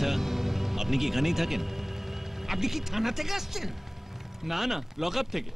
আচ্ছা আপনি কি এখানেই থাকেন? আপনি কি থানা থেকে আসছেন? না না লকআপ থেকে।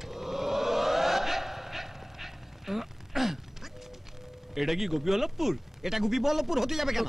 এটা কি গোপীবল্লভপুর? এটা গুপি বল্লভপুর হতে যাবে কেন?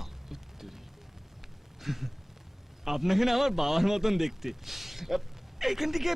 আপনাকে না আমার বাবার মতন দেখতে। এইখান থেকে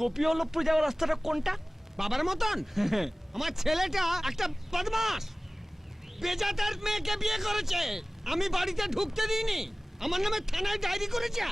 গোপীবল্লভপুর যাওয়ার রাস্তাটা কোনটা? বাবার মতন? আমার ছেলেটা একটা বদমাস বেজাতার মেয়েকে বিয়ে করেছে। আমি বাড়িতে ঢুকতে দিইনি। আমার নামে থানায় ডায়েরি করেছে?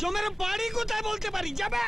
জমের বাড়ি কোথায় বলতে পারি? যাবে?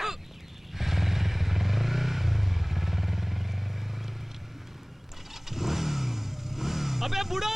আবে বুড়ো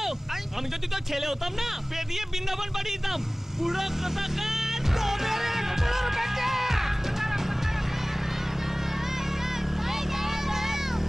আমি যদি তোর ছেলে হতাম না পে দিয়ে বৃন্দাবন পাঠিয়ে দিতাম। বুড়ো কথা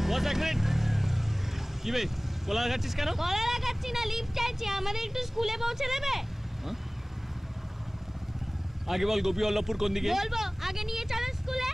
বস এক মিনিট। কি বে কোলা খাচ্ছিস কেন? গলা লাগাচ্ছি না লিফট চাইছি আমাদের একটু স্কুলে পৌঁছে দেবে? আগে বল গোপীবল্লভপুর কোন দিকে? বলব আগে নিয়ে চলো স্কুলে।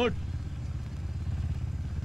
ওঠ।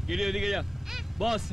গিরি ওদিকে যা। বস।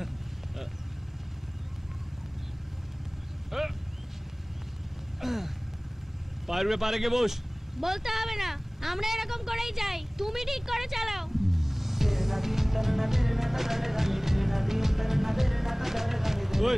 পারবে পারে কে বস। বলতে হবে না আমরা এরকম করেই যাই। তুমি ঠিক করে চালাও। ওই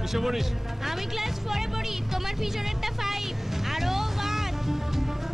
কিসে পড়িস। আমি ক্লাস ফোরে পড়ি তোমার পিছনেরটা ফাইভ আর ও ওয়ান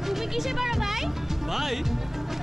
তুমি কিসে পড়ো ভাই? ভাই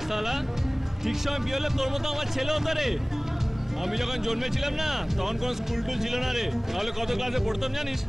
সালা ঠিক সময় বিয়ে হলে তোর মতো আমার ছেলে হতো রে। আমি যখন জন্মেছিলাম না তখন কোনো স্কুল টুল ছিল না রে। তাহলে কত ক্লাসে পড়তাম জানিস?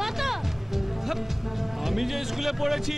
কত? আমি যে স্কুলে পড়েছি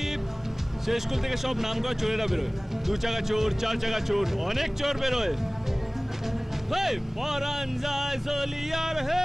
সেই স্কুল থেকে সব নাম করা চোরেরা বেরোয়। দু চাকা চোর চার চাকা চোর অনেক চোর বেরোয়। হে পরান যায় জলিয়ার হে!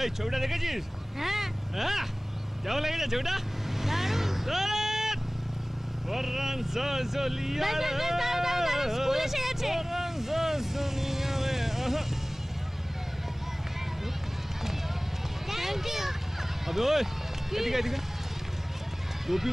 এই ছবিটা দেখেছিস? হ্যাঁ। হ্যাঁ? কেমন লেগেছে ছবিটা?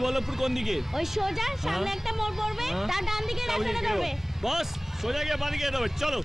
বল্লভপুর কোন দিকে? ওই সোজা সামনে একটা মোড় পড়বে হ্যাঁ। তার ডান দিকে রাস্তাটা ধরবে। বস সোজা গিয়ে বাঁ দিকে চলো।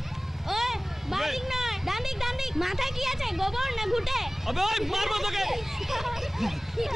ওই বাদিক নয় ডান দিক ডান দিক মাথায় কি আছে? গোবর না ঘুটে? আবে ওই মারবো তোকে।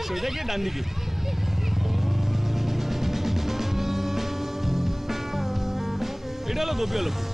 সোজা গিয়ে ডান দিকে? এটা হলো গোপী বল্লভপুর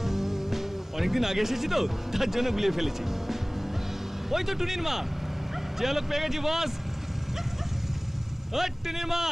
অনেকদিন আগে এসেছি তো তার জন্য গুলিয়ে ফেলেছি। ওই তো টুনির মা। যে লোক পেয়ে গেছি বস। ওই টুনির মা।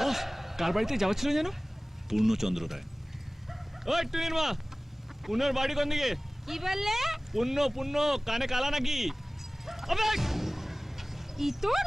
বস কার বাড়িতে যাওয়া ছিল যেন? পূর্ণচন্দ্র রায়। ওই টুনির মা। পুণ্যর বাড়ি কোন দিকে? কি বললে? পুণ্য পুণ্য কানে কালা নাকি? আবে! ইতর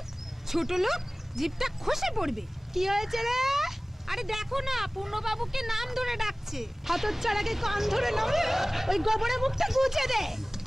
ছোট লোক জিপটা খসে পড়বে। কি হয়েছে রে? আরে দেখো না পূর্ণবাবুকে নাম ধরে ডাকছে। হতচ্ছাড়াকে কান ধরে নামে ওই গোবরে মুখটা গুছে দে।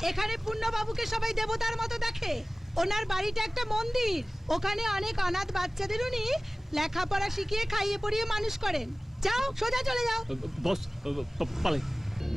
এখানে পূর্ণবাবুকে সবাই দেবতার মতো দেখে। ওনার বাড়িটা একটা মন্দির। ওখানে অনেক অনাথ বাচ্চাদের উনি লেখাপড়া শিখিয়ে খাইয়ে পড়িয়ে মানুষ করেন। যাও সোজা চলে যাও। বস পালাই।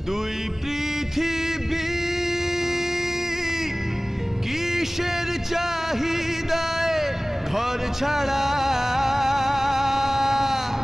দুই পৃথিবী কিসের চাহিদায় ঘর ছাড়া?